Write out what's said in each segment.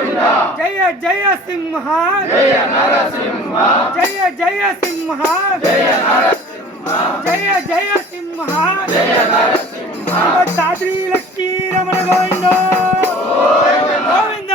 జయ సింహ జయ నరసింహ. జయ జయ సింహ జయ నరసింహ. జయ జయ సింహ జయ నరసింహ. సాద్రి లక్ష్మీ రమణ గోవింద. గోవింద.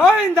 గోవింద.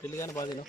పిల్లిగానే బాధలో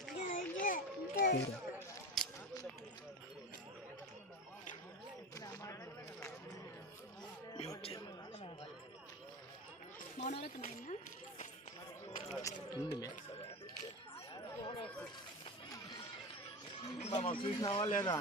చూసినావా లేదా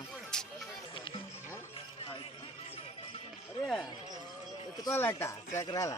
అరే ఎత్తుకోవాలట చక్రాల?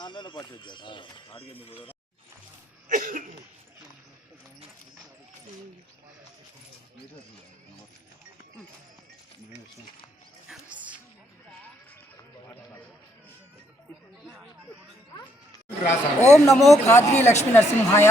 ఆన్లైన్లో పట్టు అడిగింది కూడా ఓం నమో ఖాద్రి లక్ష్మీ నరసింహాయ.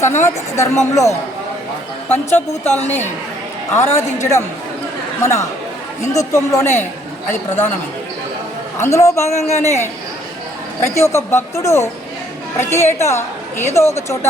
సనాతన ధర్మంలో పంచభూతాలని ఆరాధించడం మన హిందుత్వంలోనే అది ప్రధానమైంది. అందులో భాగంగానే ప్రతి ఒక్క భక్తుడు ప్రతి ఏటా ఏదో ఒక చోట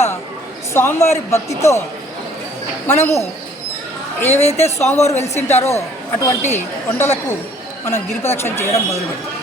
స్వామివారి భక్తితో మనము ఏవైతే స్వామివారు వెలిసింటారో అటువంటి కొండలకు మనం గిరిప్రదక్షిణ చేయడం మొదలుపెట్టాం.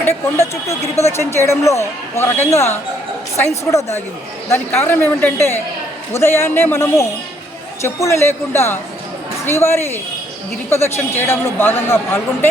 అంటే కొండ చుట్టూ గిరిప్రదక్షిణ చేయడంలో ఒక రకంగా సైన్స్ కూడా దాగింది. దానికి కారణం ఏమిటంటే ఉదయాన్నే మనము చెప్పులు లేకుండా శ్రీవారి గిరిప్రదక్షిణ చేయడంలో భాగంగా పాల్గొంటే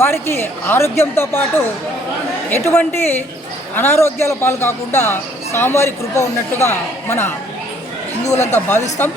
వారికి ఆరోగ్యంతో పాటు ఎటువంటి అనారోగ్యాల పాలు కాకుండా స్వామివారి కృప ఉన్నట్టుగా మన హిందువులంతా భావిస్తాం.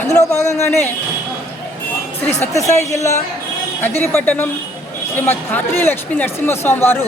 అందులో భాగంగానే శ్రీ సత్యసాయి జిల్లా కదిరిపట్టణం శ్రీమతి ఖాద్రి లక్ష్మీ నరసింహస్వామి వారు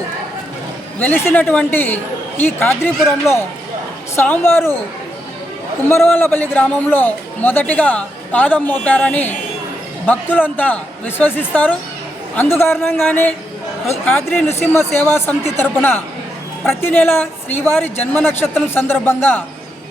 వెలిసినటువంటి ఈ కాద్రీపురంలో స్వామివారు కుమ్మరవల్లపల్లి గ్రామంలో మొదటిగా పాదం మోపారని భక్తులంతా విశ్వసిస్తారు. అందుకారణంగానే కాద్రి నృసింహ సేవా సమితి తరపున ప్రతి నెల శ్రీవారి జన్మ నక్షత్రం సందర్భంగా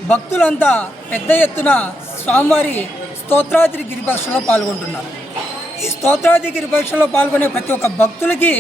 భక్తులంతా పెద్ద ఎత్తున స్వామివారి స్తోత్రాద్రి గిరిపక్షలో పాల్గొంటున్నారు. ఈ స్తోత్రాధిగిరి పరీక్షలో పాల్గొనే ప్రతి ఒక్క భక్తులకి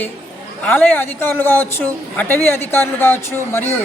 ఆలయ అధికారులు కావచ్చు అటవీ అధికారులు కావచ్చు మరియు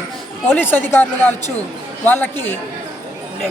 పోలీస్ అధికారులు కావచ్చు వాళ్ళకి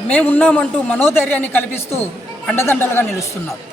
మేమున్నామంటూ మనోధైర్యాన్ని కల్పిస్తూ అండదండలుగా నిలుస్తున్నారు.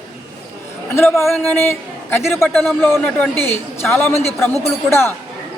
అందులో భాగంగానే కదిరి పట్టణంలో ఉన్నటువంటి చాలామంది ప్రముఖులు కూడా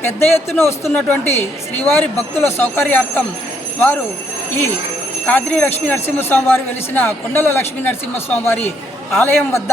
పెద్ద ఎత్తున వస్తున్నటువంటి శ్రీవారి భక్తుల సౌకర్యార్థం వారు ఈ కాద్రి లక్ష్మీ నరసింహస్వామి వారు వెలిసిన కొండల లక్ష్మీ నరసింహస్వామి వారి ఆలయం వద్ద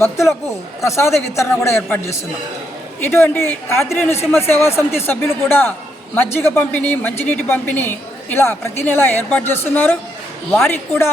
భక్తులకు ప్రసాద వితరణ కూడా ఏర్పాటు చేస్తున్నాం. ఇటువంటి ఆద్రి నృసింహ సేవా సమితి సభ్యులు కూడా మజ్జిగ పంపిణీ మంచినీటి పంపిణీ ఇలా ప్రతి నెల ఏర్పాటు చేస్తున్నారు. వారికి కూడా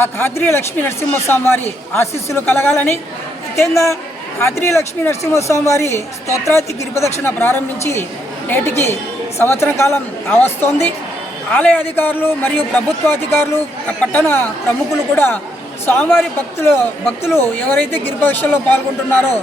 ఆ కాద్రి లక్ష్మీ నరసింహస్వామి వారి ఆశీస్సులు కలగాలని ముఖ్యంగా కాద్రి లక్ష్మీ నరసింహస్వామి వారి స్తోత్రాతి గిరిపదక్షిణ ప్రారంభించి నేటికి సంవత్సరం కాలం కావస్తోంది ఆలయ అధికారులు మరియు ప్రభుత్వ అధికారులు పట్టణ ప్రముఖులు కూడా స్వామివారి భక్తులు భక్తులు ఎవరైతే గిరిప్రదక్షిణలో పాల్గొంటున్నారో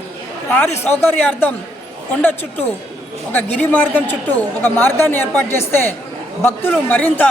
వారి సౌకర్యార్థం కొండ చుట్టూ ఒక గిరి మార్గం చుట్టూ ఒక మార్గాన్ని ఏర్పాటు చేస్తే భక్తులు మరింత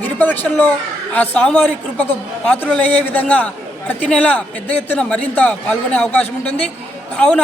గిరిపక్షంలో ఆ స్వామివారి కృపకు పాత్రలయ్యే విధంగా ప్రతి నెల పెద్ద ఎత్తున మరింత పాల్గొనే అవకాశం ఉంటుంది. కావున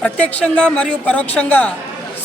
ప్రత్యక్షంగా మరియు పరోక్షంగా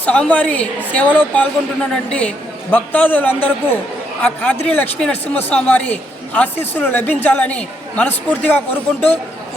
స్వామివారి సేవలో పాల్గొంటున్నటువంటి భక్తాదులందరికీ ఆ ఖాద్రి లక్ష్మీ నరసింహస్వామి వారి ఆశీస్సులు లభించాలని మనస్ఫూర్తిగా కోరుకుంటూ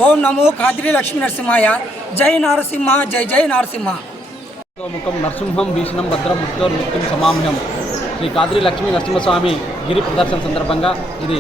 ఓం నమో కాదిరి లక్ష్మీ నరసింహాయ. జై నరసింహ జై జై నరసింహ. ముఖం నరసింహం భీషణం భద్రం మృత్యోర్ మృత్యుం సమామ్యం. శ్రీ కాదిరి లక్ష్మీ నరసింహస్వామి గిరి ప్రదర్శన సందర్భంగా ఇది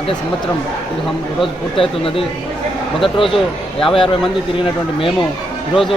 అంటే సంవత్సరం ఇది ఈరోజు పూర్తవుతున్నది. మొదటి రోజు యాభై అరవై మంది తిరిగినటువంటి మేము ఈరోజు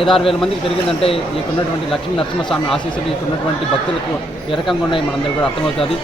ఐదారు వేల మందికి పెరిగిందంటే ఈకున్నటువంటి లక్ష్మీ నరసింహస్వామి ఆశీస్సులు ఇక్కడున్నటువంటి భక్తులకు ఏ రకంగా ఉన్నాయి మనందరూ కూడా అర్థమవుతుంది.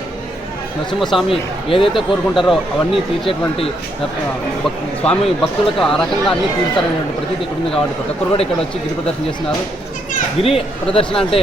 నరసింహస్వామి ఏదైతే కోరుకుంటారో అవన్నీ తీర్చేటువంటి భక్- స్వామి భక్తులకు ఆ రకంగా అన్నీ తీర్చాలనేటువంటి ప్రతీతి ఇక్కడ ఉంది కాబట్టి ప్రతి ఒక్కరు కూడా ఇక్కడ వచ్చి గిరి ప్రదర్శన చేస్తున్నారు. గిరి ప్రదర్శన అంటే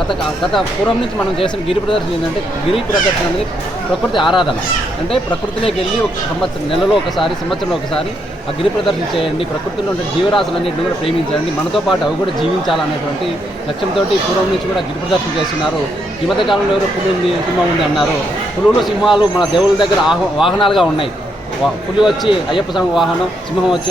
గత గత పూర్వం నుంచి మనం చేసిన గిరి ప్రదర్శన ఏంటంటే గిరి ప్రదర్శన అనేది ప్రకృతి ఆరాధన. అంటే ప్రకృతిలోకి వెళ్ళి ఒక సంవత్సరం నెలలో ఒకసారి సంవత్సరంలో ఒకసారి ఆ గిరి ప్రదర్శన చేయండి ప్రకృతిలో ఉండే జీవరాశులన్నింటిని కూడా ప్రేమించండి మనతో పాటు అవి కూడా జీవించాలనేటువంటి లక్ష్యంతో పూర్వం నుంచి కూడా గిరి ప్రదర్శన చేస్తున్నారు. ఈ మధ్య కాలంలో ఎవరో పులి ఉంది సింహం ఉంది అన్నారు. పులులు సింహాలు మన దేవుళ్ళ దగ్గర ఆహ- వాహనాలుగా ఉన్నాయి. వా- పులి వచ్చి అయ్యప్ప స్వామి వాహనం సింహం వచ్చి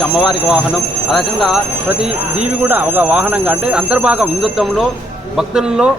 అమ్మవారికి వాహనం. ఆ రకంగా ప్రతి జీవి కూడా ఒక వాహనంగా అంటే అంతర్భాగం హిందుత్వంలో భక్తుల్లో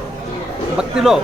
భక్తిలో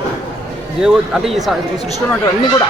దేవు అంటే ఈ సృష్టిలో అన్నీ కూడా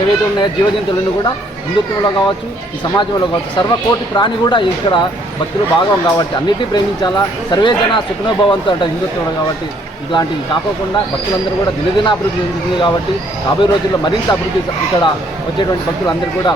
ఏవైతే ఉన్నాయో జీవజంతువులన్నీ కూడా హిందుత్వంలో కావచ్చు ఈ సమాజంలో కావచ్చు సర్వకోటి ప్రాణి కూడా ఇక్కడ భక్తులు భాగం కాబట్టి అన్నిటినీ ప్రేమించాలా? సర్వే జన సుఖనోభవంతో అంటే హిందుత్వంలో కాబట్టి ఇట్లాంటివి కాకోకుండా భక్తులందరూ కూడా దినదిన అభివృద్ధి చెందుతుంది కాబట్టి రాబోయే రోజుల్లో మరింత అభివృద్ధి ఇక్కడ వచ్చేటువంటి భక్తులు అందరూ కూడా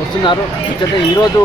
వస్తున్నారు. ఎందుకంటే ఈరోజు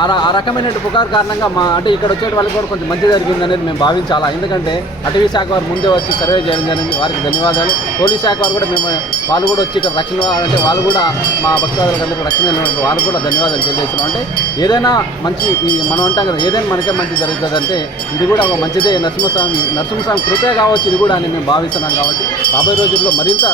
ఆ ర- ఆ రకమైన పుకారు కారణంగా మా అంటే ఇక్కడ వచ్చే వాళ్ళకి కూడా కొంచెం మంచి జరిగింది అనేది మేము భావించాలా? ఎందుకంటే అటవీ శాఖ వారు ముందే వచ్చి సర్వే చేయడం జరిగింది. వారికి ధన్యవాదాలు. పోలీస్ శాఖ వారు కూడా మేము వాళ్ళు కూడా వచ్చి ఇక్కడ రక్షణ అంటే వాళ్ళు కూడా మా భక్తులందరికీ రక్షణ ఇవ్వడం వాళ్ళు కూడా ధన్యవాదాలు తెలియజేస్తున్నాం. అంటే ఏదైనా మంచి మనం అంటాం కదా ఏదైనా మనకే మంచి జరుగుతుంది అంటే ఇది కూడా ఒక మంచిదే. నరసింహస్వామి నరసింహస్వామి కృపే కావచ్చు ఇది కూడా అని మేము భావిస్తున్నాం కాబట్టి రాబోయే రోజుల్లో మరింత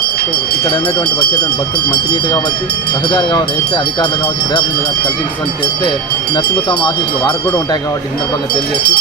ఇక్కడ ఉన్నటువంటి వచ్చేటువంటి భక్తులకు మంచినీటి కావచ్చు రహదారి కావచ్చు వేస్తే అధికారులు కావచ్చు ప్రజాప్రతినిధులు కావచ్చు కల్పించుకొని చేస్తే నరసింహస్వామి ఆశీస్సులు వారికి కూడా ఉంటాయి కాబట్టి సందర్భంగా తెలియజేస్తూ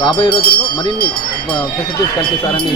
రాబోయే రోజుల్లో మరిన్ని ఫెసిలిటీస్ కల్పిస్తారని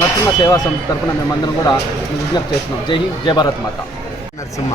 నరసింహ సేవా సంస్థ తరఫున మేమందరం కూడా విజ్ఞప్తి చేస్తున్నాం. జై హింద్ జయ భారత్ మాత. నరసింహ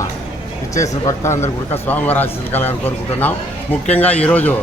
ఇచ్చేసిన భక్తులందరూ కూడా స్వామివారి ఆశీస్సులు కలగాలని కోరుకుంటున్నాం. ముఖ్యంగా ఈరోజు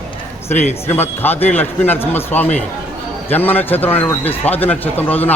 శ్రీ శ్రీమద్ ఖాద్రి లక్ష్మీ నరసింహస్వామి జన్మ నక్షత్రం అనేటువంటి స్వాతి నక్షత్రం రోజున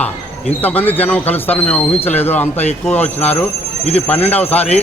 ఇంతమంది జనం కలుస్తారని మేము ఊహించలేదు అంత ఎక్కువగా వచ్చినారు. ఇది పన్నెండవసారి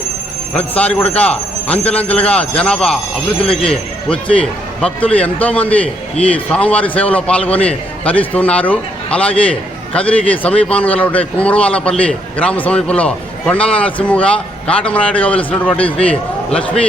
ప్రతిసారి కూడా అంచెలంచెలుగా జనాభా అభివృద్ధిలోకి వచ్చి భక్తులు ఎంతోమంది ఈ స్వామివారి సేవలో పాల్గొని తరిస్తున్నారు. అలాగే కదిరికి సమీపంలో గల కుమరవాలపల్లి గ్రామ సమీపంలో కొండల నరసింహగా కాటమరాయుడుగా వెలిసినటువంటి శ్రీ లక్ష్మీ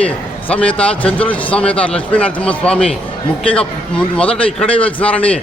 సమేత చంద్ర సమేత లక్ష్మీ నరసింహస్వామి ముఖ్యంగా మొదట ఇక్కడే వెలిసినారని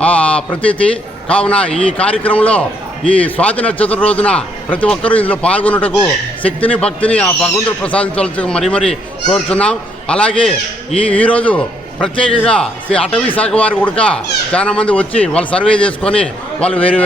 ఆ, ప్రతీతి. కావున ఈ కార్యక్రమంలో ఈ స్వాతి నక్షత్రం రోజున ప్రతి ఒక్కరూ ఇందులో పాల్గొనుటకు శక్తిని భక్తిని ఆ భగవంతుడు ప్రసాదించవలసి మరీ మరీ కోరుచున్నాం. అలాగే ఈ ఈరోజు ప్రత్యేకంగా శ్రీ అటవీ శాఖ వారు కూడా చాలామంది వచ్చి వాళ్ళు సర్వే చేసుకొని వాళ్ళు వేరే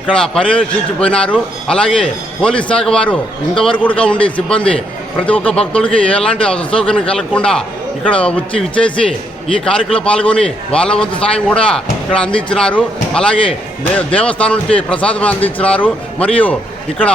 ఇక్కడ పర్యవేక్షించిపోయినారు. అలాగే పోలీస్ శాఖ వారు ఇంతవరకు కూడా ఉండి సిబ్బంది ప్రతి ఒక్క భక్తులకి ఎలాంటి అసౌకర్యం కలగకుండా ఇక్కడ వచ్చి విచ్చేసి ఈ కార్యక్రమంలో పాల్గొని వాళ్ళ వంతు సాయం కూడా ఇక్కడ అందించినారు. అలాగే దే దేవస్థానం నుంచి ప్రసాదం అందించినారు. మరియు ఇక్కడ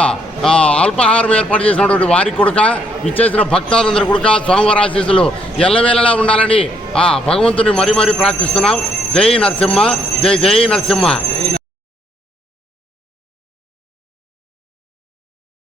అల్పాహారం ఏర్పాటు చేసినటువంటి వారికి కొడుక ఇచ్చేసిన భక్తాదందరి కొడుక స్వామివారి ఆశీస్సులు ఎల్లవేళలా ఉండాలని ఆ భగవంతుని మరీ మరీ ప్రార్థిస్తున్నాం. జై నరసింహ జై జై నరసింహ.